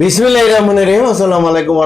বিসমিল্লাহির রহমানির রহিম। আসসালামু আলাইকুম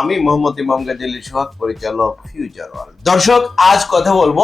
আমি মোহাম্মদ ইমাম সোহাগ পরিচালক ফিউচার ওয়ার্ল্ড দর্শক, আজ কথা বলব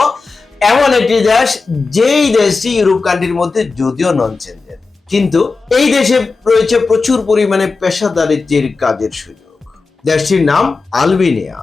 এমন একটি দেশ, যেই দেশটি ইউরোপ কান্ট্রির মধ্যে যদিও নন চেঞ্জের কিন্তু এই দেশে রয়েছে প্রচুর পরিমাণে পেশাদারিত্বের কাজের সুযোগ। দেশটির নাম আলবেনিয়া।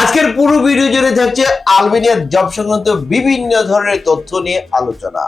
আজকের পুরো ভিডিও জুড়ে থাকছে আলবেনিয়ার জব সংক্রান্ত বিভিন্ন ধরনের তথ্য নিয়ে আলোচনা।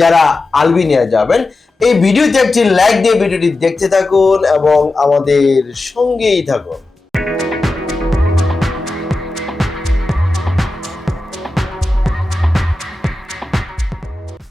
যারা আলবেনিয়া যাবেন, এই ভিডিওতে একটি লাইক দিয়ে ভিডিওটি দেখতে থাকুন এবং আমাদের সঙ্গেই থাকুন।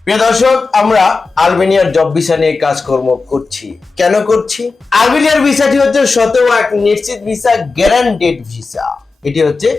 প্রিয় দর্শক, আমরা আলবেনিয়ার জব ভিসা নিয়ে কাজকর্ম করছি। কেন করছি? আলবেনিয়ার ভিসাটি হচ্ছে শতও এক নিশ্চিত ভিসা গ্যারান্টেড ভিসা এটি হচ্ছে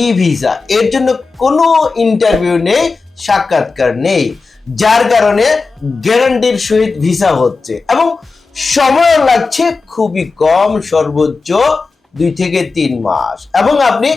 ই ভিসা এর জন্য কোনো ইন্টারভিউ নেই, সাক্ষাৎকার নেই। যার কারণে গ্যারান্টির সহিত ভিসা হচ্ছে এবং সময় লাগছে খুবই কম, সর্বোচ্চ দুই থেকে তিন মাস। এবং আপনি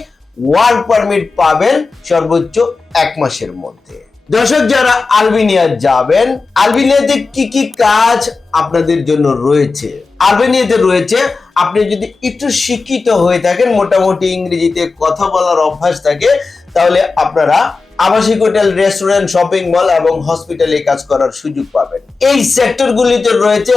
ওয়ার্ক পারমিট পাবেন সর্বোচ্চ এক মাসের মধ্যে। দর্শক, যারা আলবেনিয়া যাবেন, আলবেনিয়াতে কি কি কাজ আপনাদের জন্য রয়েছে? আলবেনিয়াতে রয়েছে, আপনি যদি একটু শিক্ষিত হয়ে থাকেন, মোটামুটি ইংরেজিতে কথা বলার অভ্যাস থাকে, তাহলে আপনারা আবাসিক হোটেল রেস্টুরেন্ট শপিং মল এবং হসপিটালে কাজ করার সুযোগ পাবেন। এই সেক্টরগুলিতে রয়েছে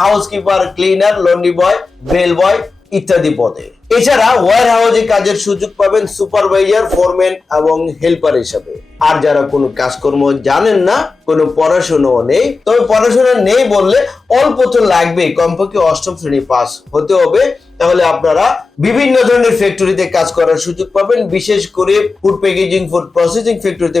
housekeeper cleaner laundry boy bell boy ইত্যাদি পদে। এছাড়া ওয়ার হাউসে কাজের সুযোগ পাবেন সুপারভাইজার ফোরম্যান এবং হেল্পার হিসাবে। আর যারা কোনো কাজকর্ম জানেন না, কোনো পড়াশোনাও নেই, তবে পড়াশোনা নেই বললে অল্প তো লাগবে কমপক্ষে অষ্টম শ্রেণি পাস হতে হবে। তাহলে আপনারা বিভিন্ন ধরনের ফ্যাক্টরিতে কাজ করার সুযোগ পাবেন, বিশেষ করে ফুড প্যাকেজিং ফুড প্রসেসিং ফ্যাক্টরিতে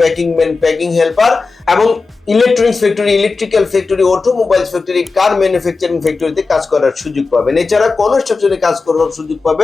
প্যাকিং ম্যান প্যাকিং হেল্পার এবং electronics factory electrical factory automobiles factory car manufacturing ফ্যাক্টরিতে কাজ করার সুযোগ পাবেন। এছাড়া কনস্ট্রাকশনে কাজ করার সুযোগ পাবেন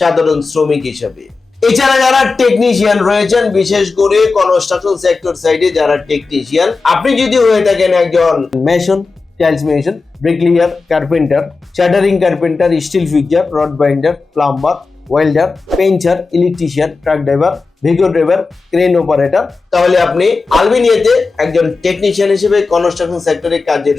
সাধারণ শ্রমিক হিসেবে। এছাড়া যারা টেকনিশিয়ান রয়েছেন, বিশেষ করে কনস্ট্রাকশন সেক্টর সাইডে যারা টেকনিশিয়ান আপনি যদি হয়ে থাকেন একজন mason tiles mason bricklayer carpenter shuttering carpenter steel fixer rod binder plumber welder painter electrician truck driver Vigo driver crane operator তাহলে আপনি আলবেনিয়াতে একজন টেকনিশিয়ান হিসেবে কনস্ট্রাকশন সেক্টরে কাজের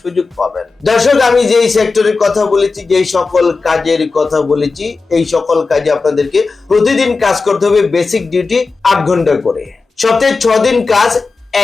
সুযোগ পাবেন। দর্শক, আমি যেই সেক্টরের কথা বলেছি, যেই সকল কাজের কথা বলেছি, এই সকল কাজে আপনাদেরকে প্রতিদিন কাজ করতে হবে বেসিক ডিউটি আট ঘণ্টা করে। সপ্তাহে ছ দিন কাজ,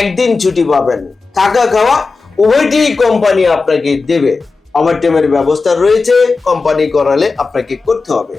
একদিন ছুটি পাবেন। থাকা খাওয়া উভয়টি কোম্পানি আপনাকে দেবে। আমার টেমের ব্যবস্থা রয়েছে কোম্পানি করালে আপনাকে করতে হবে।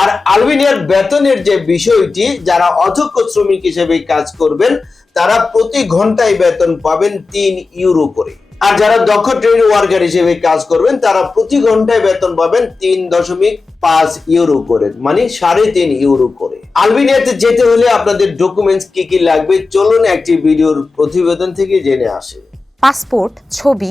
আর আলবেনিয়ার বেতনের যে বিষয়টি, যারা অধ্যক্ষ শ্রমিক হিসেবে কাজ করবেন, তারা প্রতি ঘন্টায় বেতন পাবেন তিন ইউরো করে। আর যারা দক্ষ ট্রেন ওয়ার্কার হিসেবে কাজ করবেন, তারা প্রতি ঘন্টায় বেতন পাবেন তিন দশমিক পাঁচ ইউরো করে মানে সাড়ে তিন ইউরো করে। আলবেনিয়াতে যেতে হলে আপনাদের ডকুমেন্টস কি কি লাগবে, চলুন একটি ভিডিওর প্রতিবেদন থেকে জেনে আসে। পাসপোর্ট, ছবি,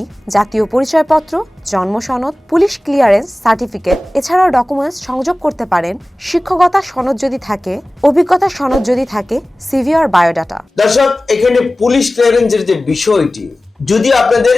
জাতীয় পরিচয়পত্র, জন্ম সনদ, পুলিশ ক্লিয়ারেন্স, সার্টিফিকেট, এছাড়াও ডকুমেন্টস সংযোগ করতে পারেন শিক্ষকতা সনদ যদি থাকে, অভিজ্ঞতা সনদ যদি থাকে, সিভি আর বায়োডাটা। দর্শক, এখানে পুলিশ ক্লিয়ারেন্সের যে বিষয়টি, যদি আপনাদের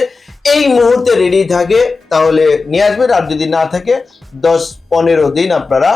এই মুহূর্তে রেডি থাকে, তাহলে নিয়ে আসবেন, আর যদি না থাকে, দশ পনেরো দিন আপনারা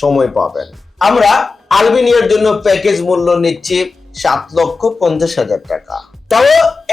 সময় পাবেন। আমরা আলবেনিয়ার জন্য প্যাকেজ মূল্য নিচ্ছি সাত লক্ষ পঞ্চাশ হাজার টাকা। তাও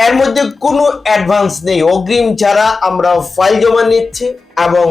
এর মধ্যে কোনো অ্যাডভান্স নেই। অগ্রিম ছাড়া আমরা ফাইল জমা নিচ্ছি এবং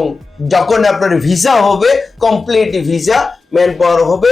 যখন আপনার ভিসা হবে কমপ্লিট ভিসা ম্যান পাওয়ার হবে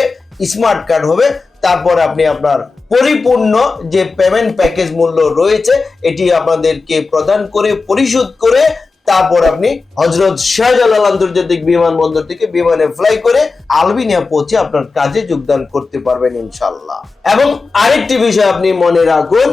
স্মার্ট কার্ড হবে, তারপর আপনি আপনার পরিপূর্ণ যে পেমেন্ট প্যাকেজ মূল্য রয়েছে, এটি আপনাদেরকে প্রদান করে, পরিশোধ করে, তারপর আপনি হজরত শাহজালাল আন্তর্জাতিক বিমানবন্দর থেকে বিমানে ফ্লাই করে আলবেনিয়া পৌঁছে আপনার কাজে যোগদান করতে পারবেন ইনশাল্লাহ এবং আরেকটি বিষয় আপনি মনে রাখুন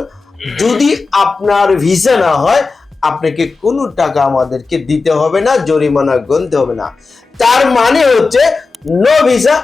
যদি আপনার ভিসা না হয়, আপনাকে কোনো টাকা আমাদেরকে দিতে হবে না, জরিমানা গুনতে হবে না। তার মানে হচ্ছে নো ভিসা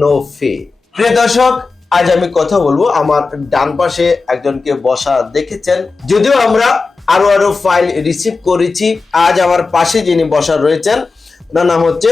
নো ফি প্রিয় দর্শক, আজ আমি কথা বলব আমার ডান পাশে একজনকে বসা দেখেছেন। যদিও আমরা আরও আরও ফাইল রিসিভ করেছি, আজ আমার পাশে যিনি বসা রয়েছেন ওনার নাম হচ্ছে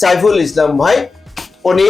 সাইফুল ইসলাম ভাই। উনি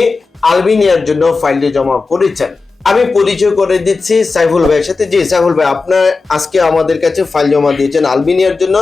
আলবেনিয়ার জন্য ফাইলটি জমা করেছেন। আমি পরিচয় করে দিচ্ছি সাইফুল ভাইয়ের সাথে। জি, সাইফুল ভাই, আপনার আজকে আমাদের কাছে ফাইল জমা দিয়েছেন আলবেনিয়ার জন্য।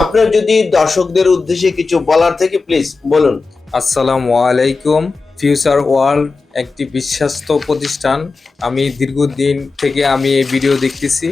আপনার যদি দর্শকদের উদ্দেশ্যে কিছু বলার থেকে প্লিজ বলুন। আসসালামু আলাইকুম। ফিউচার ওয়ার্ল্ড একটি বিশ্বস্ত প্রতিষ্ঠান। আমি দীর্ঘদিন থেকে আমি এই ভিডিও দেখতেছি।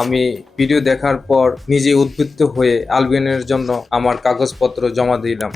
আমি ভিডিও দেখার পর নিজে উদ্বুদ্ধ হয়ে আলবেনিয়ার জন্য আমার কাগজপত্র জমা দিলাম।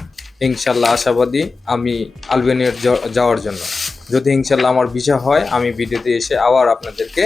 ইনশাল্লাহ আশাবাদী আমি আলবেনিয়ার যাওয়ার জন্য। যদি ইনশাল্লাহ আমার ভিসা হয়, আমি ভিডিওতে এসে আবার আপনাদেরকে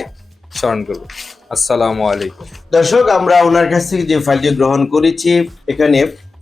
স্মরণ করব। আসসালামু আলাইকুম। দর্শক, আমরা ওনার কাছ থেকে যে ফাইলটি গ্রহণ করেছি, এখানে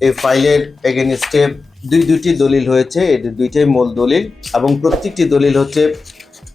এই ফাইলের এগেনস্টে দুই দুটি দলিল হয়েছে। এটি দুইটাই মূল দলিল এবং প্রত্যেকটি দলিল হচ্ছে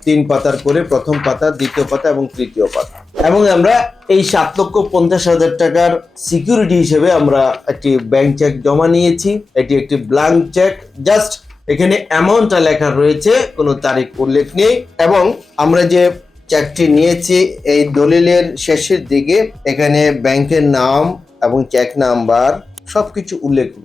তিন পাতার করে প্রথম পাতা, দ্বিতীয় পাতা এবং তৃতীয় পাতা। এবং আমরা এই সাত লক্ষ পঞ্চাশ হাজার টাকার সিকিউরিটি হিসেবে আমরা একটি ব্যাংক চেক জমা নিয়েছি। এটি একটি ব্ল্যাঙ্ক চেক জাস্ট এখানে অ্যামাউন্টটা লেখা রয়েছে, কোনো তারিখ উল্লেখ নেই। এবং আমরা যে চেকটি নিয়েছি, এই দলিলের শেষের দিকে এখানে ব্যাংকের নাম এবং চেক নাম্বার সবকিছু উল্লেখ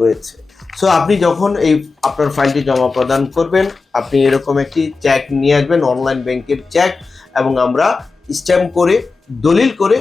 রয়েছে। সো আপনি যখন এই আপনার ফাইলটি জমা প্রদান করবেন, আপনি এরকম একটি চেক নিয়ে আসবেন অনলাইন ব্যাংকের চেক এবং আমরা স্ট্যাম্প করে, দলিল করে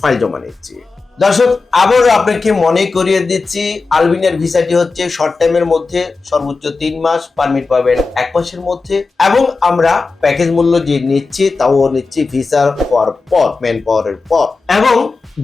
ফাইল জমা নিচ্ছি। দর্শক, আবারও আপনাকে মনে করিয়ে দিচ্ছি আলবিনিয়ার ভিসাটি হচ্ছে শর্ট টাইমের মধ্যে সর্বোচ্চ তিন মাস পারমিট পাবেন এক মাসের মধ্যে, এবং আমরা প্যাকেজ মূল্য যে নিচ্ছি, তাও নিচ্ছি ভিসার হওয়ার পর মেন পাওয়ারের পর। এবং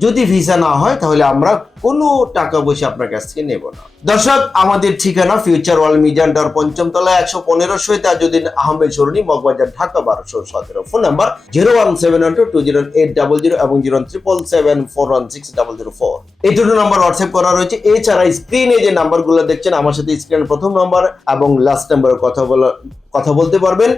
যদি ভিসা না হয়, তাহলে আমরা কোনো টাকা পয়সা আপনার কাছ থেকে নেব না। দর্শক, আমাদের ঠিকানা ফিউচার ওয়ার্ল্ড মিজান টাওয়ার পঞ্চম তলা একশো পনেরো সহিত তাজুদ্দিন আহমেদ সরণি, মগবাজার, ঢাকা বারোশো সতেরো। Phone number zero one seven one two two zero eight double zero এবং zero triple seven four one six double zero four. এই দুটো নাম্বার হোয়াটসঅ্যাপ করা রয়েছে। এছাড়া স্ক্রিনে যে নাম্বারগুলো দেখছেন, আমার সাথে স্ক্রিনের প্রথম নাম্বার এবং লাস্ট নাম্বারে কথা বলা, কথা বলতে পারবেন।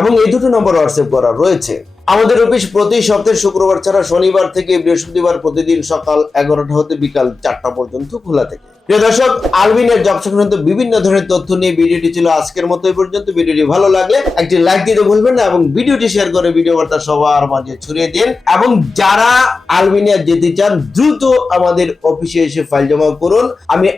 এবং এই দুটো নম্বর হোয়াটসঅ্যাপ করা রয়েছে। আমাদের অফিস প্রতি সপ্তাহে শুক্রবার ছাড়া শনিবার থেকে বৃহস্পতিবার প্রতিদিন সকাল এগারোটা হতে বিকাল চারটা পর্যন্ত খোলা থাকে। প্রিয় দর্শক আলবিনের জব সংক্রান্ত বিভিন্ন ধরনের তথ্য নিয়ে ভিডিওটি ছিল আজকের মতো এই পর্যন্ত। ভিডিওটি ভালো লাগলে একটি লাইক দিতে ভুলবেন না এবং ভিডিওটি শেয়ার করে ভিডিও বার্তা সবার মাঝে ছড়িয়ে দিন। এবং যারা আলবেনিয়া যেতে চান, দ্রুত আমাদের অফিসে এসে ফাইল জমা করুন। আমি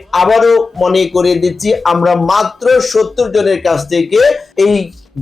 আবারও মনে করিয়ে দিচ্ছি, আমরা মাত্র সত্তর জনের কাছ থেকে এই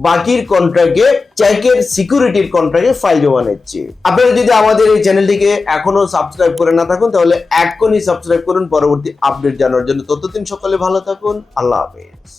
বাকির কন্ট্রাক্টে চেকের সিকিউরিটির কন্ট্রাক্টে ফাইল জমা নিচ্ছি। আপনারা যদি আমাদের এই চ্যানেলটিকে এখনও সাবস্ক্রাইব করে না থাকুন, তাহলে এখনই সাবস্ক্রাইব করুন, পরবর্তী আপডেট জানার জন্য। ততদিন সকালে ভালো থাকুন, আল্লাহ হাফেজ।